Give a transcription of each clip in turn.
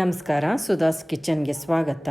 ನಮಸ್ಕಾರ ಸುಧಾಸ್ ಕಿಚನ್ಗೆ ಸ್ವಾಗತ.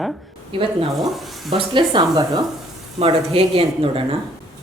ಇವತ್ತು ನಾವು ಬಸ್ಲೆ ಸಾಂಬಾರು ಮಾಡೋದು ಹೇಗೆ ಅಂತ ನೋಡೋಣ.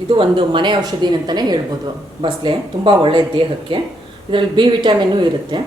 ಇದು ಒಂದು ಮನೆ ಔಷಧಿ ಅಂತಲೇ ಹೇಳ್ಬೋದು. ಬಸಳೆ ತುಂಬ ಒಳ್ಳೆಯ ದೇಹಕ್ಕೆ. ಇದರಲ್ಲಿ ಬಿ ವಿಟಮಿನ್ನು ಇರುತ್ತೆ.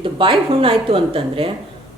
ಇದು ಬಾಯಿ ಹುಣ್ಣಾಯಿತು ಅಂತಂದರೆ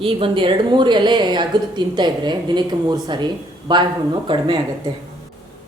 ಈ ಒಂದು ಎರಡು ಮೂರು ಎಲೆ ಅಗದು ತಿಂತಾ ಇದ್ರೆ ದಿನಕ್ಕೆ ಮೂರು ಸಾರಿ ಬಾಯಿ ಹುಣ್ಣು ಕಡಿಮೆ ಆಗುತ್ತೆ.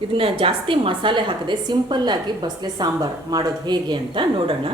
ಇದನ್ನ ಜಾಸ್ತಿ ಮಸಾಲೆ ಹಾಕದೆ ಸಿಂಪಲ್ಲಾಗಿ ಬಸಳೆ ಸಾಂಬಾರು ಮಾಡೋದು ಹೇಗೆ ಅಂತ ನೋಡೋಣ.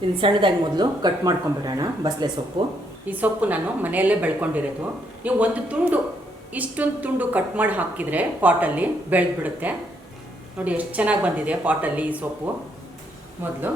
ಇದನ್ನು ಸಣ್ಣದಾಗಿ ಮೊದಲು ಕಟ್ ಮಾಡ್ಕೊಂಬಿಡೋಣ ಬಸಳೆ ಸೊಪ್ಪು. ಈ ಸೊಪ್ಪು ನಾನು ಮನೆಯಲ್ಲೇ ಬೆಳ್ಕೊಂಡಿರೋದು. ನೀವು ಒಂದು ತುಂಡು, ಇಷ್ಟೊಂದು ತುಂಡು ಕಟ್ ಮಾಡಿ ಹಾಕಿದರೆ ಪಾಟಲ್ಲಿ ಬೆಳೆದ್ಬಿಡುತ್ತೆ. ನೋಡಿ ಎಷ್ಟು ಚೆನ್ನಾಗಿ ಬಂದಿದೆ ಪಾಟಲ್ಲಿ ಈ ಸೊಪ್ಪು. ಮೊದಲು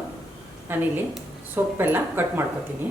ನಾನಿಲ್ಲಿ ಸೊಪ್ಪೆಲ್ಲ ಕಟ್ ಮಾಡ್ಕೊತೀನಿ.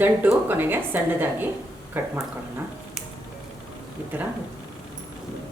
ದಂಟು ಕೊನೆಗೆ ಸಣ್ಣದಾಗಿ ಕಟ್ ಮಾಡ್ಕೊಳ್ಳೋಣ. ಈ ಥರ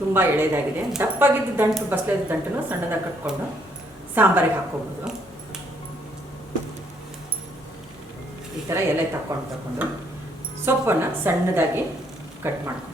ತುಂಬ ಎಳೆದಾಗಿದೆ ದಪ್ಪಾಗಿದ್ದ ದಂಟು, ಬಸಲೇದ ದಂಟನ್ನು ಸಣ್ಣದಾಗಿ ಕಟ್ಕೊಂಡು ಸಾಂಬಾರಿಗೆ ಹಾಕ್ಕೋಬೋದು ಈ ಥರ ಎಲೆ ತಕ್ಕೊಂಡು ತಗೊಂಡು ಸೊಪ್ಪನ್ನು ಸಣ್ಣದಾಗಿ ಕಟ್ ಮಾಡ್ಕೊಳ್ಳೋಣ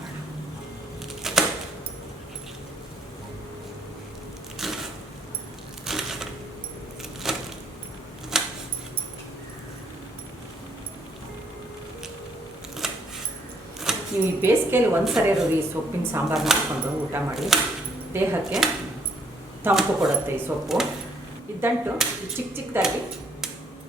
ನೀವು ಈ ಬೇಸಿಗೆಯಲ್ಲಿ ಒಂದು ಸರಿ ಈ ಸೊಪ್ಪಿನ ಸಾಂಬಾರು ಮಾಡಿಕೊಂಡು ಊಟ ಮಾಡಿ, ದೇಹಕ್ಕೆ ತಂಪು ಕೊಡುತ್ತೆ ಈ ಸೊಪ್ಪು. ಇದ್ದಂಟು ಚಿಕ್ಕ ಚಿಕ್ಕದಾಗಿ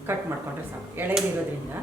ಕಟ್ ಮಾಡಿಕೊಂಡ್ರೆ ಸಾಕು. ಎಳೆದಿರೋದ್ರಿಂದ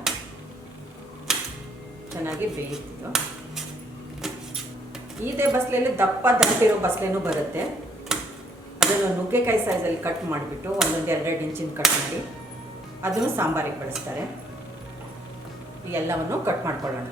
ಚೆನ್ನಾಗಿ ಬೇಯುತ್ತಿದ್ದು ಇದೇ ಬಸ್ಲೆಯಲ್ಲಿ ದಪ್ಪ ದಂಟಿರೋ ಬಸ್ಲೆನೂ ಬರುತ್ತೆ. ಅದನ್ನು ನುಗ್ಗೆಕಾಯಿ ಸೈಜಲ್ಲಿ ಕಟ್ ಮಾಡಿಬಿಟ್ಟು ಒಂದೊಂದು ಎರಡೆರಡು ಇಂಚಿನ ಕಟ್ ಮಾಡಿ ಅದನ್ನು ಸಾಂಬಾರಿಗೆ ಬಳಸ್ತಾರೆ. ಎಲ್ಲವನ್ನು ಕಟ್ ಮಾಡ್ಕೊಳ್ಳೋಣ.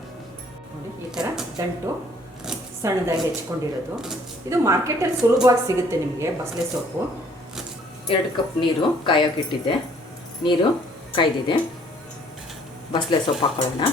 ನೋಡಿ, ಈ ಥರ ದಂಟು ಸಣ್ಣದಾಗಿ ಹೆಚ್ಕೊಂಡಿರೋದು. ಇದು ಮಾರ್ಕೆಟಲ್ಲಿ ಸುಲಭವಾಗಿ ಸಿಗುತ್ತೆ ನಿಮಗೆ ಬಸಳೆ ಸೊಪ್ಪು. ಎರಡು ಕಪ್ ನೀರು ಕಾಯೋಕ್ಕಿಟ್ಟಿದ್ದೆ ನೀರು ಕಾಯ್ದಿದೆ ಬಸಳೆ ಸೊಪ್ಪು ಹಾಕೊಳ್ಳೋಣ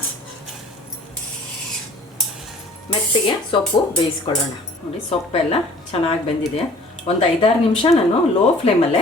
ಮೆತ್ತಿಗೆ ಸೊಪ್ಪು ಬೇಯಿಸ್ಕೊಳ್ಳೋಣ ನೋಡಿ ಸೊಪ್ಪೆಲ್ಲ ಚೆನ್ನಾಗಿ ಬೆಂದಿದೆ. ಒಂದು ಐದಾರು ನಿಮಿಷ ನಾನು ಲೋ ಫ್ಲೇಮಲ್ಲೇ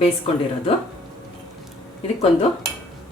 ಬೇಯಿಸ್ಕೊಂಡಿರೋದು. ಇದಕ್ಕೊಂದು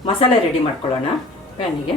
ಮಸಾಲೆ ರೆಡಿ ಮಾಡ್ಕೊಳ್ಳೋಣ. ಪ್ಯಾನಿಗೆ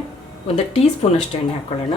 ಒಂದು ಟೀ ಸ್ಪೂನಷ್ಟು ಎಣ್ಣೆ ಹಾಕ್ಕೊಳ್ಳೋಣ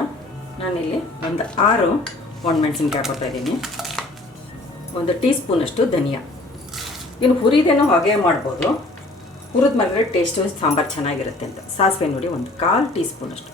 ನಾನಿಲ್ಲಿ ಒಂದು ಆರು ಒಣಮೆಣ್ಸಿನ್ಕಾಯಿ ಹಾಕ್ಕೊತಾ ಇದ್ದೀನಿ ಒಂದು ಟೀ ಸ್ಪೂನಷ್ಟು ಧನಿಯಾ. ಇನ್ನು ಹುರಿದೇನೋ ಹಾಗೆ ಮಾಡ್ಬೋದು. ಹುರಿದ ಟೇಸ್ಟ್ ಟೇಸ್ಟು ಸಾಂಬಾರು ಚೆನ್ನಾಗಿರುತ್ತೆ ಅಂತ. ಸಾಸಿವೆ ನೋಡಿ ಒಂದು ಕಾಲು ಟೀ ಸ್ಪೂನಷ್ಟು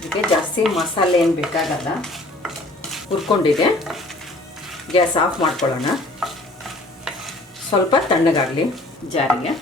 ಇದಕ್ಕೆ ಜಾಸ್ತಿ ಮಸಾಲೆ ಏನು ಬೇಕಾಗಲ್ಲ. ಹುರ್ಕೊಂಡಿದೆ. ಗ್ಯಾಸ್ ಆಫ್ ಮಾಡ್ಕೊಳ್ಳೋಣ. ಸ್ವಲ್ಪ ತಣ್ಣಗಾಗಲಿ ಜಾರಿಗೆ.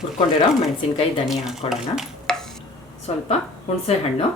ಹುರ್ಕೊಂಡಿರೋ ಮೆಣಸಿನ್ಕಾಯಿ, ಧನಿಯಾ ಹಾಕ್ಕೊಳ್ಳೋಣ ಸ್ವಲ್ಪ ಹುಣಸೆ ಹಣ್ಣು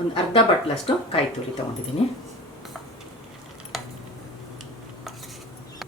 ಒಂದು ಅರ್ಧ ಬಟ್ಲಷ್ಟು ಕಾಯಿ ತುರಿ ತೊಗೊಂಡಿದ್ದೀನಿ.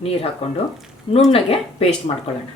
ನೀರು ಹಾಕ್ಕೊಂಡು ನುಣ್ಣಗೆ ಪೇಸ್ಟ್ ಮಾಡ್ಕೊಳ್ಳೋಣ.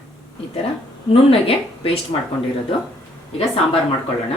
ಈ ಥರ ನುಣ್ಣಗೆ ಪೇಸ್ಟ್ ಮಾಡ್ಕೊಂಡಿರೋದು. ಈಗ ಸಾಂಬಾರು ಮಾಡ್ಕೊಳ್ಳೋಣ.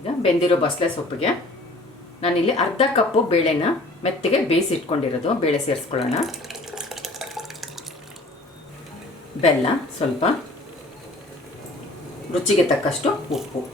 ಈಗ ಬೆಂದಿರೋ ಬಸಳೆ ಸೊಪ್ಪಿಗೆ ನಾನಿಲ್ಲಿ ಅರ್ಧ ಕಪ್ಪು ಬೇಳೆನ ಮೆತ್ತಗೆ ಬೇಯಿಸಿಟ್ಕೊಂಡಿರೋದು ಬೇಳೆ ಸೇರಿಸ್ಕೊಳ್ಳೋಣ. ಬೆಲ್ಲ ಸ್ವಲ್ಪ. ರುಚಿಗೆ ತಕ್ಕಷ್ಟು ಉಪ್ಪು.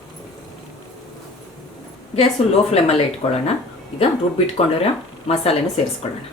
ಗ್ಯಾಸು ಲೋ ಫ್ಲೇಮಲ್ಲೇ ಇಟ್ಕೊಳ್ಳೋಣ. ಈಗ ರುಬ್ಬಿಟ್ಕೊಂಡಿರೋ ಮಸಾಲೆನೂ ಸೇರಿಸ್ಕೊಳ್ಳೋಣ.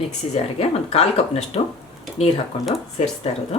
ಮಿಕ್ಸಿ ಜಾರಿಗೆ ಒಂದು ಕಾಲು ಕಪ್ನಷ್ಟು ನೀರು ಹಾಕ್ಕೊಂಡು ಸೇರಿಸ್ತಾ ಇರೋದು.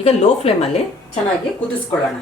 ಈಗ ಲೋ ಫ್ಲೇಮಲ್ಲಿ ಚೆನ್ನಾಗಿ ಕುದಿಸ್ಕೊಳ್ಳೋಣ.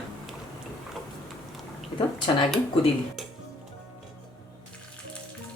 ಇದು ಚೆನ್ನಾಗಿ ಕುದೀಲಿ.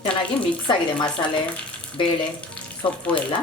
ಚೆನ್ನಾಗಿ ಮಿಕ್ಸ್ ಆಗಿದೆ ಮಸಾಲೆ, ಬೇಳೆ, ಸೊಪ್ಪು ಎಲ್ಲ.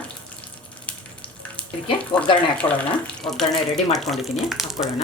ಇದಕ್ಕೆ ಒಗ್ಗರಣೆ ಹಾಕ್ಕೊಳ್ಳೋಣ ಒಗ್ಗರಣೆ ರೆಡಿ ಮಾಡ್ಕೊಂಡಿದ್ದೀನಿ. ಹಾಕ್ಕೊಳ್ಳೋಣ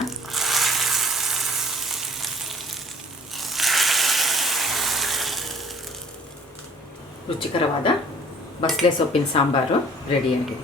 ರುಚಿಕರವಾದ ಬಸಳೆ ಸೊಪ್ಪಿನ ಸಾಂಬಾರು ಆಗಿದೆ.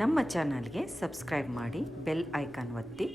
ನಮ್ಮ ಚಾನಲ್ಗೆ ಸಬ್ಸ್ಕ್ರೈಬ್ ಮಾಡಿ ಬೆಲ್ ಐಕಾನ್ ಒತ್ತಿ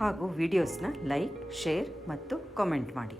ಹಾಗೂ ವಿಡಿಯೋಸ್ನ ಲೈಕ್ ಶೇರ್ ಮತ್ತು ಕಾಮೆಂಟ್ ಮಾಡಿ.